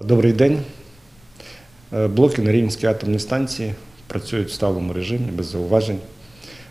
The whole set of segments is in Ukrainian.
Добрий день. Е, Блоки на Рівненській атомній станції працюють в сталому режимі без зауважень,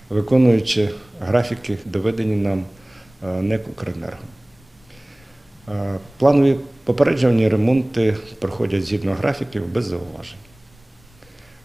виконуючи графіки, доведені нам е, НЕК «Укренерго». Е, Планові попереджувальні ремонти проходять згідно графіків без зауважень.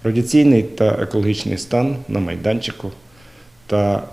Радіаційний та екологічний стан на майданчику та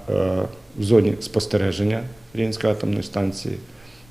в зоні спостереження Рівненської атомної станції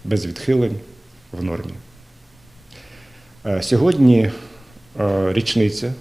без відхилень в нормі. Е, Сьогодні е, річниця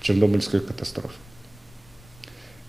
Чорнобильської катастрофи.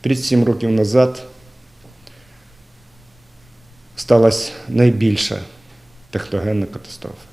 37 років назад сталася найбільша техногенна катастрофа.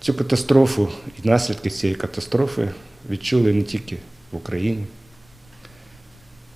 Цю катастрофу і наслідки цієї катастрофи відчули не тільки в Україні,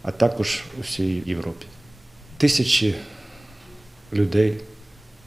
а також у всій Європі. Тисячі людей,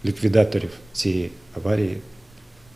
ліквідаторів цієї аварії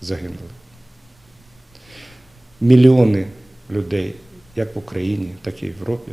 загинули. Мільйони людей, як в Україні, так і в Європі,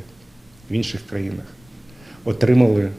в інших країнах, отримали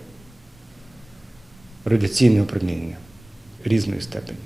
радіаційне опромінення різної степені.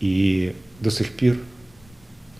І до сих пір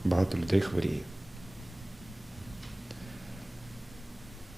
багато людей хворіє.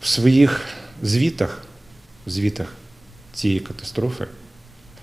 В своїх звітах, звітах цієї катастрофи,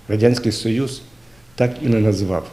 Радянський Союз так і не назвав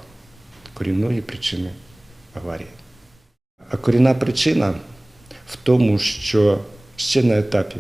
корінної причини аварії. А корінна причина в тому, що ще на етапі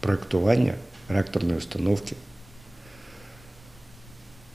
проєктування реакторної установки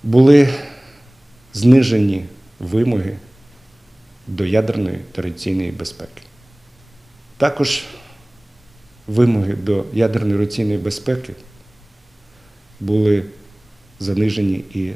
були знижені вимоги до ядерної та радіаційної безпеки. Також вимоги до ядерної радіаційної безпеки були занижені і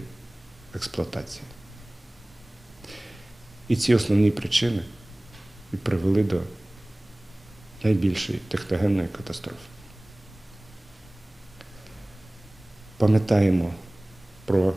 експлуатації. І ці основні причини і привели до найбільшої техногенної катастрофи. Пам'ятаємо про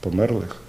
померлих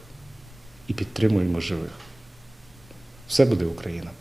і підтримуємо живих. Все буде Україна!